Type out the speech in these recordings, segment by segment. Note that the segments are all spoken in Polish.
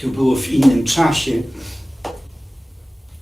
To było w innym czasie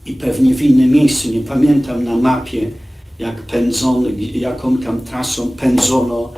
i pewnie w innym miejscu. Nie pamiętam na mapie, jak pędzono, jaką tam trasą pędzono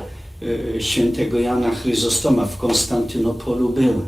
e, świętego Jana Chryzostoma w Konstantynopolu była.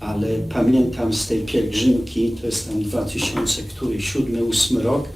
Ale pamiętam z tej pielgrzymki, to jest tam 2000, który, 7, 8 rok,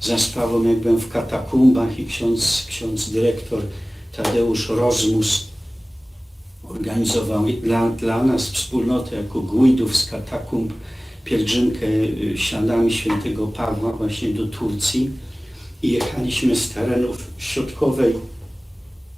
za sprawą jak byłem w katakumbach i ksiądz, ksiądz dyrektor Tadeusz Rozmus organizował dla, dla nas wspólnotę jako Guidów z katakumb pielgrzymkę y, śladami świętego Pawła właśnie do Turcji i jechaliśmy z terenów środkowej,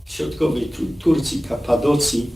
środkowej Tu- Turcji, Kapadocji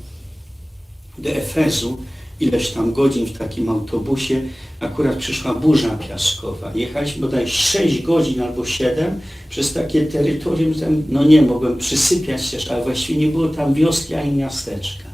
do Efezu, ileś tam godzin w takim autobusie, akurat przyszła burza piaskowa. Jechaliśmy bodaj 6 godzin albo 7 przez takie terytorium, tam, no nie, mogłem przysypiać też, ale właściwie nie było tam wioski ani miasteczka.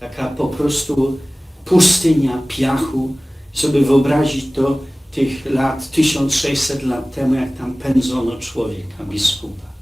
Taka po prostu pustynia piachu. Sobie wyobrazić to tych lat, 1600 lat temu, jak tam pędzono człowieka, biskupa.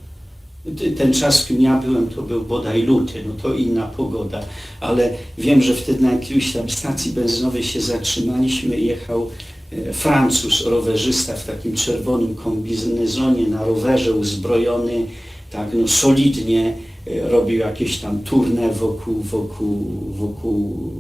Ten czas, w którym ja byłem, to był bodaj luty, no to inna pogoda, ale wiem, że wtedy na jakiejś tam stacji benzynowej się zatrzymaliśmy, jechał e, Francuz, rowerzysta w takim czerwonym kombinezonie, na rowerze uzbrojony, tak no solidnie e, robił jakieś tam tournée wokół, wokół, wokół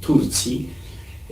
Turcji.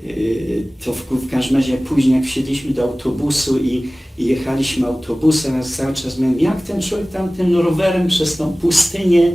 Yy, to w, w każdym razie później jak wsiedliśmy do autobusu i, i jechaliśmy autobusem, cały czas mówiłem, jak ten człowiek tam tym rowerem przez tą pustynię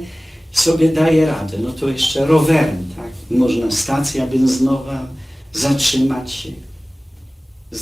sobie daje radę. No to jeszcze rowerem, tak? Można stacja benzynowa, zatrzymać się.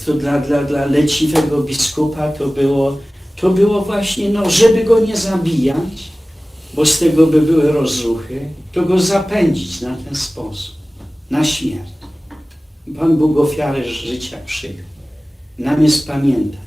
To dla, dla, dla leciwego biskupa to było, to było właśnie, no, żeby go nie zabijać, bo z tego by były rozruchy, to go zapędzić na ten sposób, na śmierć. Pan Bóg ofiarę życia przyjął. Nam jest pamiętać,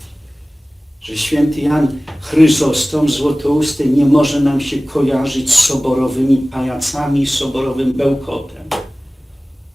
że święty Jan Chryzostom Złotousty nie może nam się kojarzyć z soborowymi pajacami, soborowym bełkotem,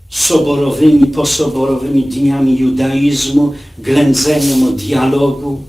soborowymi, posoborowymi dniami judaizmu, ględzeniem o dialogu,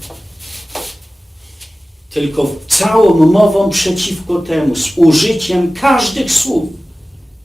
tylko całą mową przeciwko temu, z użyciem każdych słów,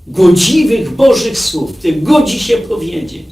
godziwych Bożych słów, tych godzi się powiedzieć,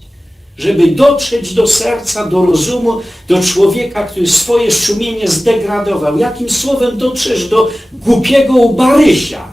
żeby dotrzeć do serca, do rozumu, do człowieka, który swoje szumienie zdegradował. Jakim słowem dotrzesz do głupiego ubarysia?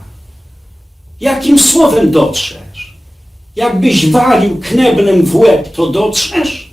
Jakim słowem dotrzesz? Jakbyś walił kneblem w łeb, to dotrzesz?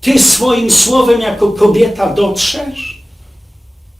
Ty swoim słowem jako kobieta dotrzesz?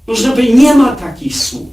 Można powiedzieć, nie ma takich słów.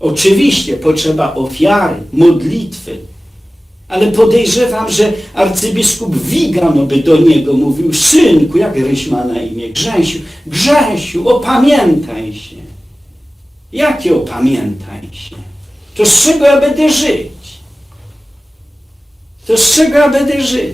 Oczywiście potrzeba ofiary, modlitwy, ale podejrzewam, że arcybiskup Wigano by do niego mówił, synku, jak Ryś ma na imię, Grzesiu, Grzesiu, opamiętaj się. Jakie opamiętaj się? To z czego ja będę żyć? To z czego ja będę żyć?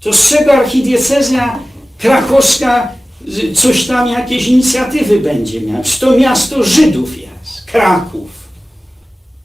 To z czego archidiecezja krakowska z- coś tam, jakieś inicjatywy będzie miała? Czy to miasto Żydów jest, Kraków.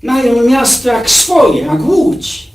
Mają miasto jak swoje, jak Łódź.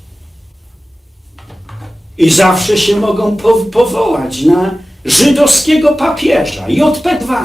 I zawsze się mogą po, powołać na żydowskiego papieża, JP2.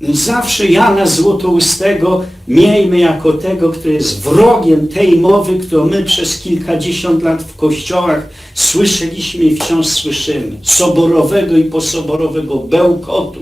Zawsze Jana Złotoustego miejmy jako tego, który jest wrogiem tej mowy, którą my przez kilkadziesiąt lat w kościołach słyszeliśmy i wciąż słyszymy. Soborowego i posoborowego bełkotu.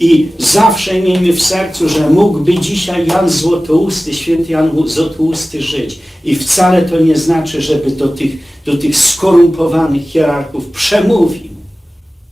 I zawsze miejmy w sercu, że mógłby dzisiaj Jan Złotousty, święty Jan Złotousty żyć. I wcale to nie znaczy, żeby do tych, do tych skorumpowanych hierarchów przemówił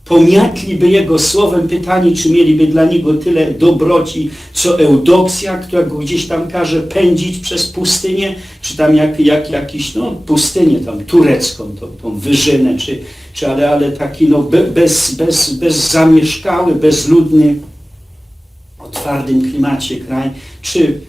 pomiatliby jego słowem pytani, czy mieliby dla niego tyle dobroci, co Eudoksja, która go gdzieś tam każe pędzić przez pustynię, czy tam jak, jak jakiś, no pustynię tam turecką, tą, tą wyżynę, czy, czy ale, ale taki no be, bez, bez, bez zamieszkały, bezludny, o twardym klimacie kraj, czy,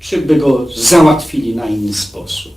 czy by go załatwili na inny sposób.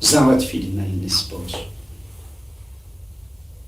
Załatwili na inny sposób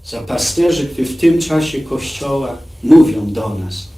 za pasterzy, którzy w tym czasie Kościoła mówią do nas,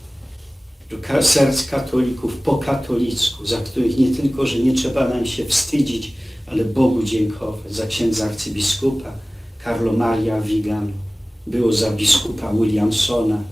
do serc katolików po katolicku, za których nie tylko, że nie trzeba nam się wstydzić, ale Bogu dziękować, za księdza arcybiskupa Carlo Maria Vigan, było za biskupa Williamsona.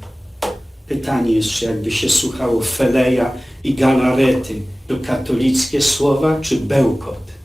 Pytanie jest, czy jakby się słuchało Feleja i Galarety, to katolickie słowa, czy bełkot?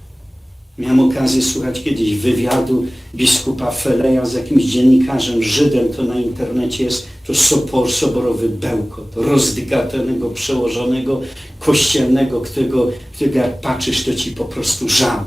Miałem okazję słuchać kiedyś wywiadu biskupa Feleja z jakimś dziennikarzem Żydem, to na internecie jest, to sopor, soborowy bełkot, rozdygatanego, przełożonego, kościelnego, którego, którego jak patrzysz, to ci po prostu żal.